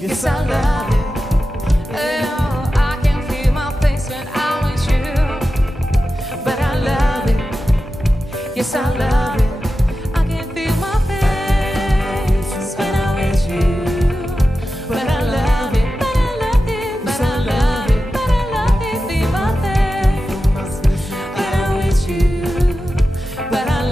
It's our love.